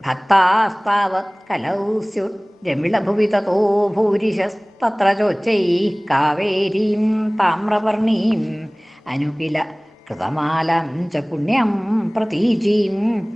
ഭക്താസ്താവത് കലൗ സ്യുത് രമിളഭുവി തോ ഭൂരിശസ്തത്ര ചോച്ചൈഃ കാവേരീം താമ്രവർണീം അനുകില കൃതമാലം ച പുണ്യം പ്രതീചീം.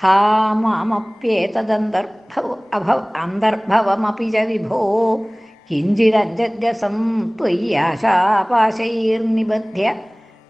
ഹാ മാമപ്യേതദന്തർഭവ അഭവ അന്തർഭവമപി ച വിഭോ. കിഞ്ചിരഞ്ജസം ത്വയ്യാശാപാശൈർനിബധ്യ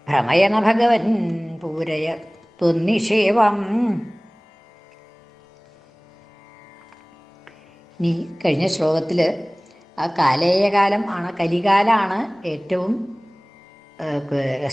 ഭ്രമയന ഭഗവൻ പൂരയ ത്വന്നിഷേവം ഇനി കഴിഞ്ഞ ശ്ലോകത്തിൽ ആ കാലേയകാലം ആണ് കലികാലാണ് ഏറ്റവും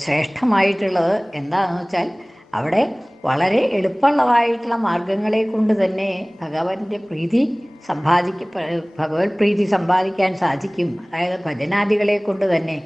ശ്രേഷ്ഠമായിട്ടുള്ളത്. എന്താണെന്ന് വെച്ചാൽ അവിടെ വളരെ എളുപ്പമുള്ളതായിട്ടുള്ള മാർഗങ്ങളെ കൊണ്ട് തന്നെ ഭഗവാന്റെ പ്രീതി സമ്പാദിക്ക ഭഗവത് പ്രീതി സമ്പാദിക്കാൻ സാധിക്കും. അതായത് ഭജനാദികളെ കൊണ്ട് തന്നെ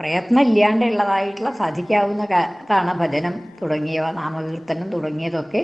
പ്രയത്നമില്ലാണ്ടുള്ളതായിട്ടുള്ള സാധിക്കാവുന്ന താണ് ഭജനം തുടങ്ങിയവ നാമകീർത്തനം തുടങ്ങിയതൊക്കെ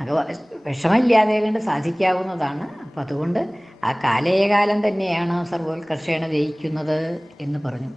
ഭഗവാൻ വിഷമമില്ലാതെ കണ്ട് സാധിക്കാവുന്നതാണ്. അപ്പം അതുകൊണ്ട് ആ കാലേയകാലം തന്നെയാണ് സർവോത്കർഷേണ ജയിക്കുന്നത് എന്ന് പറഞ്ഞു.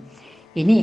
ഇനി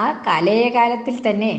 ആ കാലേയകാലത്തിൽ തന്നെ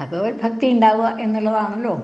ഭഗവത് ഭക്തി ഉണ്ടാവുക എന്നുള്ളതാണല്ലോ.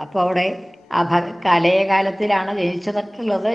അപ്പോൾ അവിടെ ആ ഭ കാലേയകാലത്തിലാണ് ജനിച്ചിട്ടുള്ളത്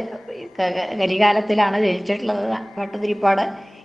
കരികാലത്തിലാണ് ജനിച്ചിട്ടുള്ളത് ഭട്ടതിരിപ്പാട്.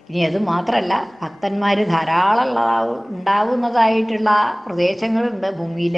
ഇനി അത് മാത്രമല്ല ഭക്തന്മാർ ധാരാളം ഉണ്ടാവുന്നതായിട്ടുള്ള പ്രദേശങ്ങളുണ്ട് ഭൂമിയിൽ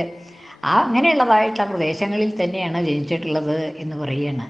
ആ അങ്ങനെയുള്ളതായിട്ടുള്ള പ്രദേശങ്ങളിൽ തന്നെയാണ് ജനിച്ചിട്ടുള്ളത് എന്ന് പറയുകയാണ്.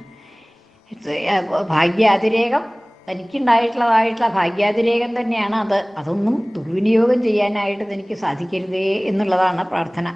ഭാഗ്യാതിരേകം തനിക്കുണ്ടായിട്ടുള്ളതായിട്ടുള്ള ഭാഗ്യാതിരേകം തന്നെയാണ് അത്. അതൊന്നും ദുർവിനിയോഗം ചെയ്യാനായിട്ട് തനിക്ക് സാധിക്കരുതേ എന്നുള്ളതാണ് പ്രാർത്ഥന.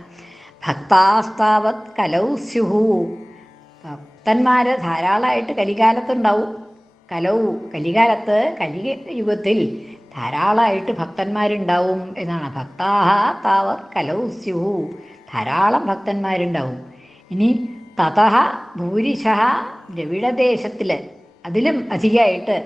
ഭക്താസ്താവത് കലൗ സ്യുഹു. ഭക്തന്മാർ ധാരാളമായിട്ട് കലികാലത്തുണ്ടാവും. കലൗ കലികാലത്ത് കലിയുഗത്തിൽ ധാരാളമായിട്ട് ഭക്തന്മാരുണ്ടാവും എന്നാണ്. ഭക്താഹ താവത് കലൗ സ്യുഹു. ധാരാളം ഭക്തന്മാരുണ്ടാവും. ഇനി തതഹ ഭൂരിശ ദ്രവിഡദേശത്തിൽ അതിലും അധികമായിട്ട്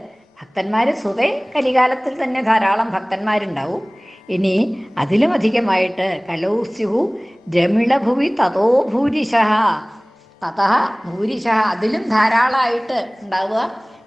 ഭക്തന്മാർ സ്വതേ കലികാലത്തിൽ തന്നെ ധാരാളം ഭക്തന്മാരുണ്ടാവും. ഇനി അതിലും അധികമായിട്ട് കലൗസ്യു ദ്രമിളഭുവി തതോ ഭൂരിശ തഥ ഭൂരിശ അതിലും ധാരാളമായിട്ട് ഉണ്ടാവുക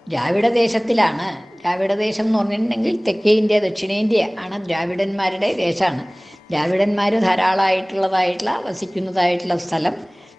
ദ്രാവിഡദേശത്തിലാണ്. ദ്രാവിഡദേശം എന്ന് പറഞ്ഞിട്ടുണ്ടെങ്കിൽ തെക്കേ ഇന്ത്യ ദക്ഷിണേന്ത്യ ആണ് ദ്രാവിഡന്മാരുടെ ദേശമാണ്. ദ്രാവിഡന്മാർ ധാരാളമായിട്ടുള്ളതായിട്ടുള്ള വസിക്കുന്നതായിട്ടുള്ള സ്ഥലം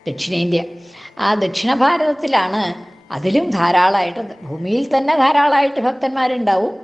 ദക്ഷിണേന്ത്യ. ആ ദക്ഷിണ ഭാരതത്തിലാണ് അതിലും ധാരാളമായിട്ട് ഭൂമിയിൽ തന്നെ ധാരാളമായിട്ട് ഭക്തന്മാരുണ്ടാവും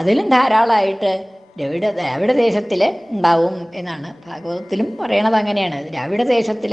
അതിലും ധാരാളമായിട്ട് ദ്രവിഡ ദ്രാവിഡ ദേശത്തിൽ ഉണ്ടാവും എന്നാണ് ഭാഗവതത്തിലും പറയണത് അങ്ങനെയാണ്. ദ്രാവിഡ ദേശത്തിൽ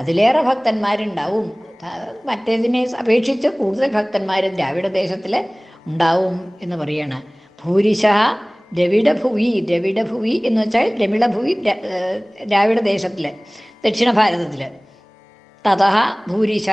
അതിലേറെ ഭക്തന്മാരുണ്ടാവും. മറ്റേതിനെ അപേക്ഷിച്ച് കൂടുതൽ ഭക്തന്മാർ ദ്രാവിഡ ദേശത്തിൽ ഉണ്ടാവും എന്ന് പറയാണ്. ഭൂരിശ ദ്രവിഡഭുവി ദ്രവിഡഭുവി എന്ന് വെച്ചാൽ ദ്രമിളഭുവി ദ്രാവിഡ ദേശത്തിൽ ദക്ഷിണ ഭാരതത്തിൽ തഥ ഭൂരിശ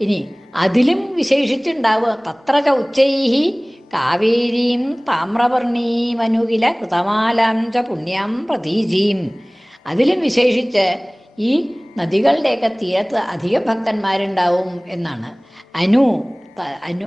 ഇനി അതിലും വിശേഷിച്ചുണ്ടാവുക തത്ര ചൗച്ചൈഹി കാവേരീം താമ്രവർണീമനുകില കൃതമാലാം ച പുണ്യാം പ്രതീജീം. അതിലും വിശേഷിച്ച് ഈ നദികളുടെയൊക്കെ തീരത്ത് അധികം ഭക്തന്മാരുണ്ടാവും എന്നാണ്. അനു അനു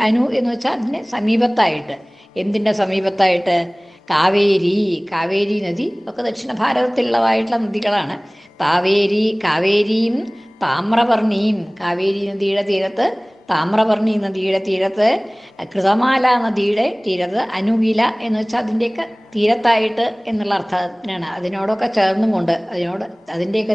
അനു എന്ന് വെച്ചാൽ അതിന് സമീപത്തായിട്ട്. എന്തിന്റെ സമീപത്തായിട്ട്? കാവേരി കാവേരി നദി ഒക്കെ ദക്ഷിണ ഭാരതത്തിലുള്ളതായിട്ടുള്ള നദികളാണ്. താവേരി കാവേരിയും താമ്രവർണിയും കാവേരി നദിയുടെ തീരത്ത് താമ്രവർണി നദിയുടെ തീരത്ത് കൃതമാല നദിയുടെ തീരത്ത് അനുകില എന്ന് വെച്ചാൽ അതിന്റെയൊക്കെ തീരത്തായിട്ട് എന്നുള്ള അർത്ഥത്തിനാണ്. അതിനോടൊക്കെ ചേർന്നുകൊണ്ട് അതിനോട് അതിന്റെയൊക്കെ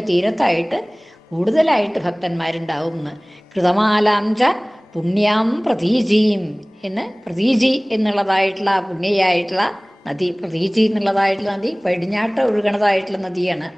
തീരത്തായിട്ട് കൂടുതലായിട്ട് ഭക്തന്മാരുണ്ടാവും എന്ന് കൃതമാലാംച പുണ്യാം പ്രതീജിയും എന്ന് പ്രതീജി എന്നുള്ളതായിട്ടുള്ള പുണ്യയായിട്ടുള്ള നദി പ്രതീജി എന്നുള്ളതായിട്ടുള്ള നദി പടിഞ്ഞാട്ട് ഒഴുകണതായിട്ടുള്ള നദിയാണ്.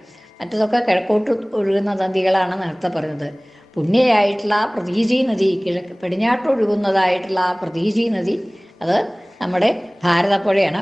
മറ്റതൊക്കെ കിഴക്കോട്ട് ഒഴുകുന്ന നദികളാണ് നേരത്തെ പറഞ്ഞത്. പുണ്യയായിട്ടുള്ള പ്രതീജി നദി കിഴക്ക് പടിഞ്ഞാട്ട് ഒഴുകുന്നതായിട്ടുള്ള പ്രതീജി നദി അത് നമ്മുടെ ഭാരതപ്പുഴയാണ്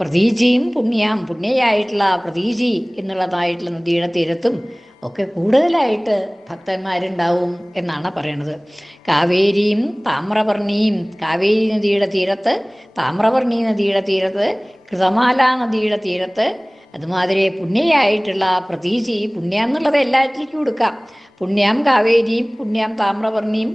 പ്രതീജിയും പുണ്യാം പുണ്യയായിട്ടുള്ള പ്രതീജി എന്നുള്ളതായിട്ടുള്ള നദിയുടെ തീരത്തും ഒക്കെ കൂടുതലായിട്ട് ഭക്തന്മാരുണ്ടാവും എന്നാണ് പറയണത്. കാവേരിയും താമ്രവർണിയും കാവേരി നദിയുടെ തീരത്ത് താമ്രവർണി നദിയുടെ തീരത്ത് കൃതമാല നദിയുടെ തീരത്ത് അതുമാതിരി പുണ്യയായിട്ടുള്ള പ്രതീചി പുണ്യം എന്നുള്ളത് എല്ലാറ്റിലേക്കും കൊടുക്കാം. പുണ്യം കാവേരിയും പുണ്യം താമ്രവർണിയും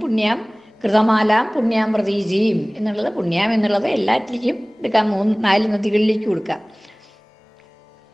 പുണ്യം കൃതമാലാം പുണ്യാം പ്രതീജിയും എന്നുള്ളത് പുണ്യാം എന്നുള്ളത് എല്ലാറ്റിലേക്കും എടുക്കാം. മൂന്ന് നാല് നദികളിലേക്ക് കൊടുക്കാം.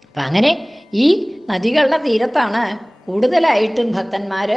അപ്പം അങ്ങനെ ഈ നദികളുടെ തീരത്താണ് കൂടുതലായിട്ടും ഭക്തന്മാർ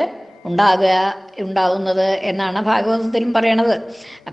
ഉണ്ടാകുക ഉണ്ടാകുന്നത് എന്നാണ് ഭാഗവതത്തിലും പറയണത്.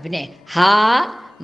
പിന്നെ ഹാ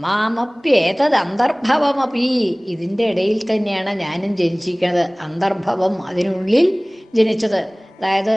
മാമപ്യേതത് അന്തർഭവമപി. ഇതിന്റെ ഇടയിൽ തന്നെയാണ് ഞാനും ജനിച്ചിരിക്കുന്നത്. അന്തർഭവം അതിനുള്ളിൽ ജനിച്ചത്. അതായത്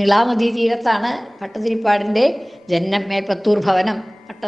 നിളാമതി തീരത്താണ് പട്ടതിരിപ്പാടിന്റെ ജന്മം മേൽപ്പത്തൂർ ഭവനം. പട്ട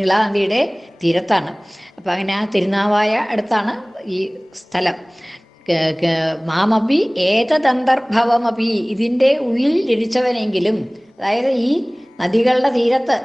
നിളാനദിയുടെ തീരത്താണ്. അപ്പം അങ്ങനെ ആ തിരുനാവായ അടുത്താണ് ഈ സ്ഥലം. മാമപി ഏതദന്തർഭവമപി ഇതിന്റെ ഉള്ളിൽ ജനിച്ചവനെങ്കിലും അതായത് ഈ നദികളുടെ തീരത്ത്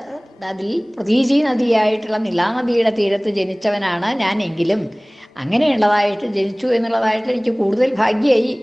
അതിൽ പ്രതീജി നദിയായിട്ടുള്ള നിലാനദിയുടെ തീരത്ത് ജനിച്ചവനാണ് ഞാനെങ്കിലും. അങ്ങനെയുള്ളതായിട്ട് ജനിച്ചു എന്നുള്ളതായിട്ട് എനിക്ക് കൂടുതൽ ഭാഗ്യമായി.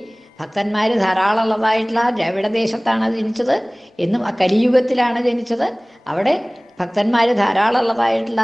ഭക്തന്മാർ ധാരാളം ഉള്ളതായിട്ടുള്ള ദ്രവിഡദേശത്താണ് ജനിച്ചത്. എന്നും ആ കലിയുഗത്തിലാണ് ജനിച്ചത്. അവിടെ ഭക്തന്മാർ ധാരാളമുള്ളതായിട്ടുള്ള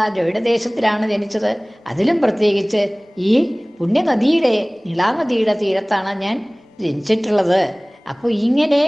ദേശത്തിലാണ് ജനിച്ചത്. അതിലും പ്രത്യേകിച്ച് ഈ പുണ്യനദിയുടെ നിളാനദിയുടെ തീരത്താണ് ഞാൻ ജനിച്ചിട്ടുള്ളത്. അപ്പോൾ ഇങ്ങനെ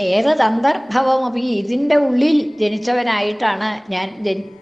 ഏതന്തർഭവം അപ്പോൾ ഇതിന്റെ ഉള്ളിൽ ജനിച്ചവനായിട്ടാണ് ഞാൻ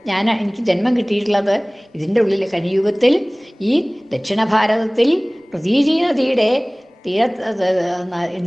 ഞാൻ എനിക്ക് ജന്മം കിട്ടിയിട്ടുള്ളത്. ഇതിന്റെ ഉള്ളിൽ കലിയുഗത്തിൽ ഈ ദക്ഷിണ ഭാരതത്തിൽ പ്രതീജി നദിയുടെ തീരത്ത്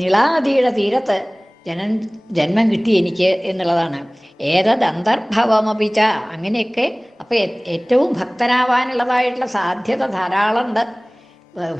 നിളാനദിയുടെ തീരത്ത് ജനൻ ജന്മം കിട്ടി എനിക്ക് എന്നുള്ളതാണ്. ഏതത് അന്തർഭവമപിച്ച അങ്ങനെയൊക്കെ അപ്പോൾ ഏറ്റവും ഭക്തനാവാനുള്ളതായിട്ടുള്ള സാധ്യത ധാരാളമുണ്ട്.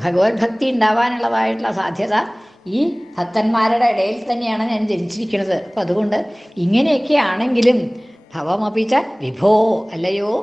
ഭഗവത് ഭക്തി ഉണ്ടാവാനുള്ളതായിട്ടുള്ള സാധ്യത ഈ ഭക്തന്മാരുടെ ഇടയിൽ തന്നെയാണ് ഞാൻ ജനിച്ചിരിക്കുന്നത്. അപ്പം അതുകൊണ്ട് ഇങ്ങനെയൊക്കെ ആണെങ്കിലും ഭവമപിച്ച വിഭോ അല്ലയോ?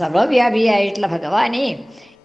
സർവവ്യാപിയായിട്ടുള്ള ഭഗവാനെ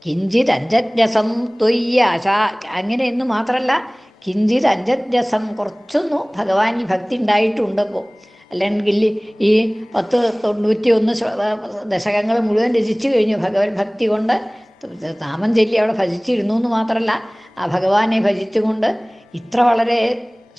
കിഞ്ചിത് അഞ്ചരസം തൊയ്യ ആശ അങ്ങനെയെന്ന് മാത്രമല്ല കിഞ്ചിത് അഞ്ചരസം കുറച്ചൊന്നു ഭഗവാൻ ഈ ഭക്തി ഉണ്ടായിട്ടുണ്ടപ്പോൾ അല്ലെങ്കിൽ ഈ പത്ത് തൊണ്ണൂറ്റി ഒന്ന് ദശകങ്ങൾ മുഴുവൻ രചിച്ചു കഴിഞ്ഞു ഭഗവത് ഭക്തി കൊണ്ട്. നാമം ചൊല്ലി അവിടെ ഭജിച്ചിരുന്നു എന്ന് മാത്രമല്ല ആ ഭഗവാനെ ഭജിച്ചുകൊണ്ട് ഇത്ര വളരെ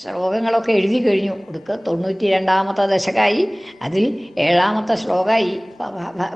ശ്ലോകങ്ങളൊക്കെ എഴുതി കഴിഞ്ഞു. ഒടുക്ക് തൊണ്ണൂറ്റി രണ്ടാമത്തെ ദശകമായി അതിൽ ഏഴാമത്തെ ശ്ലോകമായി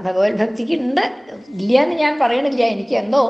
ഭഗവത് ഭക്തിക്ക് ഉണ്ട്. ഇല്ല എന്ന് ഞാൻ പറയണില്ല. എനിക്ക് എന്തോ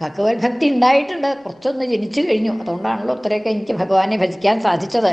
ഭഗവത് ഭക്തി ഉണ്ടായിട്ടുണ്ട്. കുറച്ചൊന്ന് ജനിച്ചു കഴിഞ്ഞു. അതുകൊണ്ടാണല്ലോ അത്രയൊക്കെ എനിക്ക് ഭഗവാനെ ഭജിക്കാൻ സാധിച്ചത്.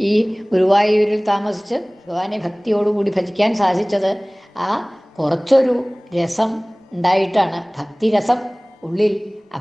ഈ ഗുരുവായൂരിൽ താമസിച്ച് ഭഗവാനെ ഭക്തിയോടുകൂടി ഭജിക്കാൻ സാധിച്ചത് ആ കുറച്ചൊരു രസം ഉണ്ടായിട്ടാണ്. ഭക്തിരസം ഉള്ളിൽ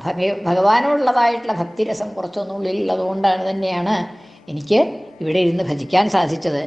ഭഗ ഭഗവാനോടുള്ളതായിട്ടുള്ള ഭക്തിരസം കുറച്ചൊന്നും ഉള്ളിൽ ഉള്ളതുകൊണ്ടാണ് തന്നെയാണ് എനിക്ക് ഇവിടെ ഇരുന്ന് ഭജിക്കാൻ സാധിച്ചത്.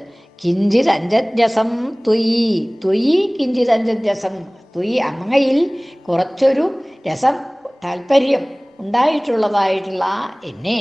കിഞ്ചിത് അഞ്ചരസം തൊയ്യി തൊയ്യി കിഞ്ചിത് അഞ്ചരസം തൊയ്യി അങ്ങയിൽ കുറച്ചൊരു രസം താല്പര്യം ഉണ്ടായിട്ടുള്ളതായിട്ടുള്ള എന്നെ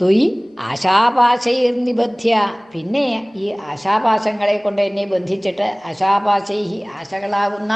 തൊയ് ആശാപാശയിൽ നിബദ്ധ്യ. പിന്നെ ഈ ആശാപാശങ്ങളെ കൊണ്ട് എന്നെ ബന്ധിച്ചിട്ട് ആശാപാശൈഹി ആശകളാകുന്ന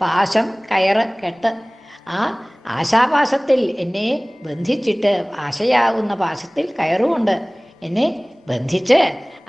പാശം കയറ് കെട്ട് ആ ആശാപാശത്തിൽ എന്നെ ബന്ധിച്ചിട്ട് ആശയാകുന്ന പാശത്തിൽ കയറുകൊണ്ട് എന്നെ ബന്ധിച്ച്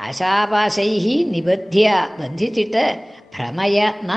ആശാപാശൈഹി നിബദ്ധ്യ ബന്ധിച്ചിട്ട് ഭ്രമയ ന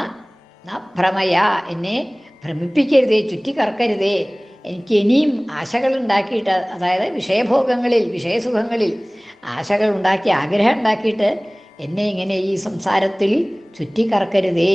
ഭ്രമയ എന്നെ ഭ്രമിപ്പിക്കരുതേ ചുറ്റിക്കറക്കരുതേ. എനിക്ക് ഇനിയും ആശകൾ ഉണ്ടാക്കിയിട്ട് അതായത് വിഷയഭോഗങ്ങളിൽ വിഷയസുഖങ്ങളിൽ ആശകൾ ഉണ്ടാക്കി ആഗ്രഹം ഉണ്ടാക്കിയിട്ട് എന്നെ ഇങ്ങനെ ഈ സംസാരത്തിൽ ചുറ്റിക്കറക്കരുതേ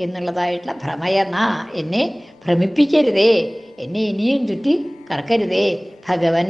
എന്നുള്ളതായിട്ടുള്ള ഭ്രമയന എന്നെ ഭ്രമിപ്പിക്കരുതേ. എന്നെ ഇനിയും ചുറ്റി കറക്കരുതേ ഭഗവൻ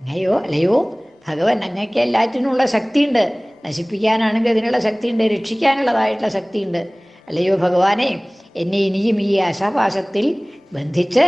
അങ്ങയോ അല്ലയോ? ഭഗവൻ അങ്ങക്ക് എല്ലാറ്റിനുള്ള ശക്തിയുണ്ട്. നശിപ്പിക്കാനാണെങ്കിൽ അതിനുള്ള ശക്തിയുണ്ട് രക്ഷിക്കാനുള്ളതായിട്ടുള്ള ശക്തിയുണ്ട്. അല്ലയോ ഭഗവാനെ? എന്നെ ഇനിയും ഈ ആശാപാശത്തിൽ ബന്ധിച്ച്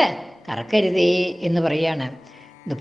കറക്കരുതേ എന്ന് പറയാണ്.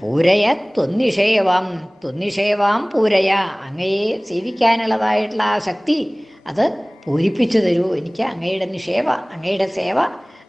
പൂരയ തൊന്നിഷേവാം തൊന്നിഷേവാം പൂരയ. അങ്ങയെ സേവിക്കാനുള്ളതായിട്ടുള്ള ആ ശക്തി അത് പൂരിപ്പിച്ചു തരൂ. എനിക്ക് അങ്ങയുടെ നിഷേവ അങ്ങയുടെ സേവ.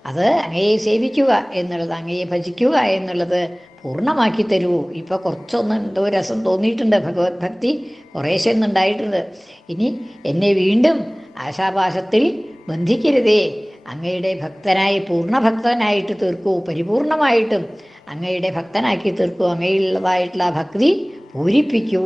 അത് അങ്ങയെ സേവിക്കുക എന്നുള്ളത് അങ്ങയെ ഭജിക്കുക എന്നുള്ളത് പൂർണമാക്കി തരൂ. ഇപ്പോൾ കുറച്ചൊന്ന് എന്തോ രസം തോന്നിയിട്ടുണ്ട്. ഭഗവത് ഭക്തി കുറേശ്ശെ ഒന്നുണ്ടായിട്ടുണ്ട്. ഇനി എന്നെ വീണ്ടും ആശാപാശത്തിൽ ബന്ധിക്കരുതേ. അങ്ങയുടെ ഭക്തനായി പൂർണഭക്തനായിട്ട് തീർക്കൂ പരിപൂർണമായിട്ടും അങ്ങയുടെ ഭക്തനാക്കി തീർക്കൂ അങ്ങയുള്ളതായിട്ടുള്ള ഭക്തി പൂരിപ്പിക്കൂ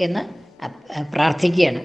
എന്ന് പ്രാർത്ഥിക്കുകയാണ്.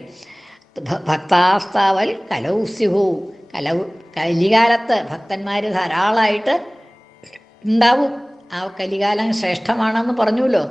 ഭക്താസ്താവൽ കലൗസ്യുഹു. കലൗ കലികാലത്ത് ഭക്തന്മാർ ധാരാളമായിട്ട് ഉണ്ടാവും. ആ കലികാലം ശ്രേഷ്ഠമാണെന്ന് പറഞ്ഞുല്ലോ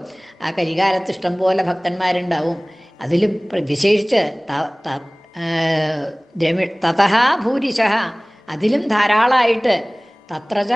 ആ കലികാലത്ത് ഇഷ്ടംപോലെ ഭക്തന്മാരുണ്ടാവും. അതിലും വിശേഷിച്ച് തതഹ ഭൂരിശ അതിലും ധാരാളമായിട്ട് തത്രച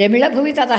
രമിളഭുവി തഥ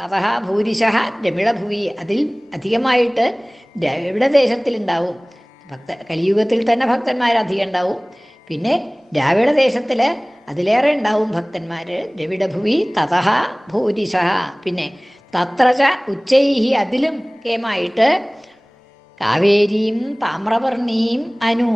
തഥ ഭൂരിശ രമിളഭുവി. അതിൽ അധികമായിട്ട് ദ്രവിഡ ദേശത്തിലുണ്ടാവും. ഭക്ത കലിയുഗത്തിൽ തന്നെ ഭക്തന്മാർ അധികം ഉണ്ടാവും പിന്നെ ദ്രാവിഡ ദേശത്തിൽ അതിലേറെ ഉണ്ടാവും ഭക്തന്മാർ ദ്രവിഡഭുവി തഥ ഭൂരിശ പിന്നെ തത്രച ഉച്ചൈഹി അതിലും കേമായിട്ട് കാവേരിയും താമ്രവർണിയും അനു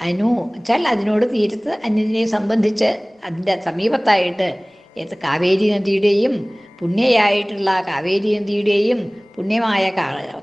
അനു വെച്ചാൽ അതിനോട് തീരത്ത് അന്യതിനെ സംബന്ധിച്ച് അതിന്റെ സമീപത്തായിട്ട് കാവേരി നദിയുടെയും പുണ്യയായിട്ടുള്ള കാവേരി നദിയുടെയും പുണ്യമായ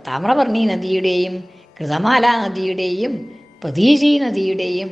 താമ്രവർണി നദിയുടെയും കൃതമാല നദിയുടെയും പ്രതീജി നദിയുടെയും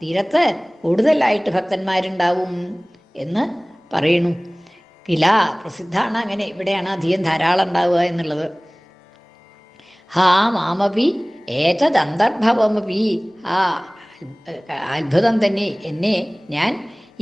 തീരത്ത് കൂടുതലായിട്ട് ഭക്തന്മാരുണ്ടാവും എന്ന് പറയുന്നു. കില പ്രസിദ്ധാണ് അങ്ങനെ ഇവിടെയാണ് അധികം ധാരാളം ഉണ്ടാവുക എന്നുള്ളത്. ഹാ മാമപി ഏതദന്തർഭവമപി ആ അത്ഭുതം തന്നെ. എന്നെ ഞാൻ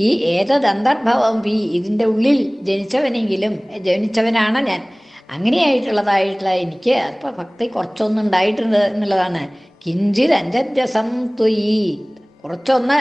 ഈ ഏതദന്തർഭവമപി ഇതിന്റെ ഉള്ളിൽ ജനിച്ചവനെങ്കിലും ജനിച്ചവനാണ് ഞാൻ. അങ്ങനെയായിട്ടുള്ളതായിട്ടുള്ള എനിക്ക് അല്പ ഭക്തി കുറച്ചൊന്നും ഉണ്ടായിട്ടുണ്ട് എന്നുള്ളതാണ്. കിഞ്ചിത് അഞ്ചദ്യസം ത്വയി. കുറച്ചൊന്ന്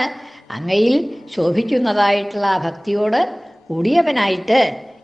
അങ്ങയിൽ ശോഭിക്കുന്നതായിട്ടുള്ള ഭക്തിയോട് കൂടിയവനായിട്ട്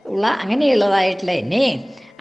ഉള്ള അങ്ങനെയുള്ളതായിട്ടുള്ള എന്നെ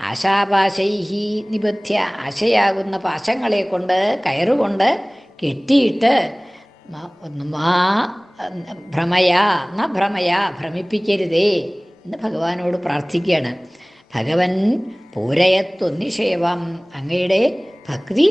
ആശാപാശൈഹി നിബദ്ധ്യ ആശയാകുന്ന പാശങ്ങളെ കൊണ്ട് കയറുകൊണ്ട് കെട്ടിയിട്ട് മ- ഭ്രമയാ ന ഭ്രമയാ ഭ്രമിപ്പിക്കരുതേ എന്ന് ഭഗവാനോട് പ്രാർത്ഥിക്കുകയാണ്. ഭഗവൻ പൂരയത്തൊന്നിഷേവം അങ്ങയുടെ ഭക്തി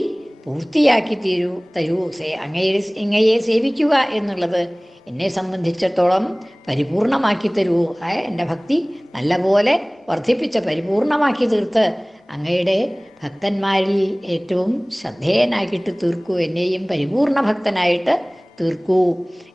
പൂർത്തിയാക്കി തീരൂ തരൂ സേ അങ്ങയെ ഇങ്ങയെ സേവിക്കുക എന്നുള്ളത് എന്നെ സംബന്ധിച്ചിടത്തോളം പരിപൂർണമാക്കി തരൂ. ആ എന്റെ ഭക്തി നല്ലപോലെ വർദ്ധിപ്പിച്ച് പരിപൂർണമാക്കി തീർത്ത് അങ്ങയുടെ ഭക്തന്മാരിൽ ഏറ്റവും ശ്രദ്ധേയനാക്കിയിട്ട് തീർക്കൂ. എന്നെയും പരിപൂർണ ഭക്തനായിട്ട് തീർക്കൂ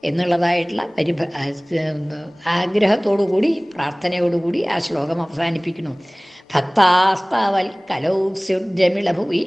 എന്നുള്ളതായിട്ടുള്ള പരിഭ ആഗ്രഹത്തോടുകൂടി പ്രാർത്ഥനയോടുകൂടി ആ ശ്ലോകം അവസാനിപ്പിക്കുന്നു. ഭക്താസ്താവൽ കലൗ സ്യുജമിളഭുവി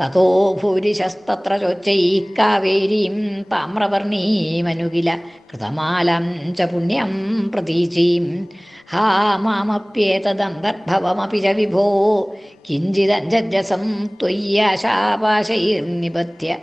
തതോ ഭൂരിശസ്തത്ര ചോച്ചൈ കാവേരീം താമ്രവർണീമനുകില കൃതമാലം ച പുണ്യം പ്രതീചീം. ഹാ മാമപ്യേതദന്തർഭവമപി ച വിഭോ. കിഞ്ചിദഞ്ജസം ത്വയ്യാശാപാശൈർനിബധ്യ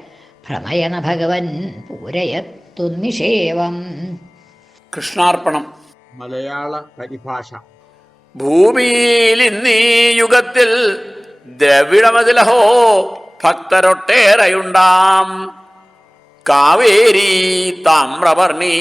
ഭ്രമയന ഭഗവൻ പൂരയത്തു നിഷേവം. കൃഷ്ണാർപ്പണം. മലയാള പരിഭാഷ. ഭൂമിയിൽ ഇന്നീ യുഗത്തിൽ ദ്രവിഡമതിലഹോ ഭക്തരൊട്ടേറെയുണ്ടാം. കാവേരി താമ്രവർണി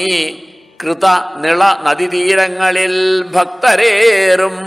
കൃത നിള നദീതീരങ്ങളിൽ ഭക്തരേറും.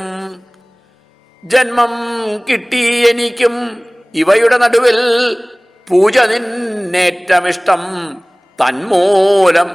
ജന്മം കിട്ടി എനിക്കും ഇവയുടെ നടുവിൽ പൂജ നിന്നേറ്റമിഷ്ടം. തന്മൂലം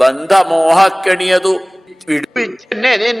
ബന്ധമോഹക്കെണിയതു വിടുവിച്ചെന്നെ നിൻ.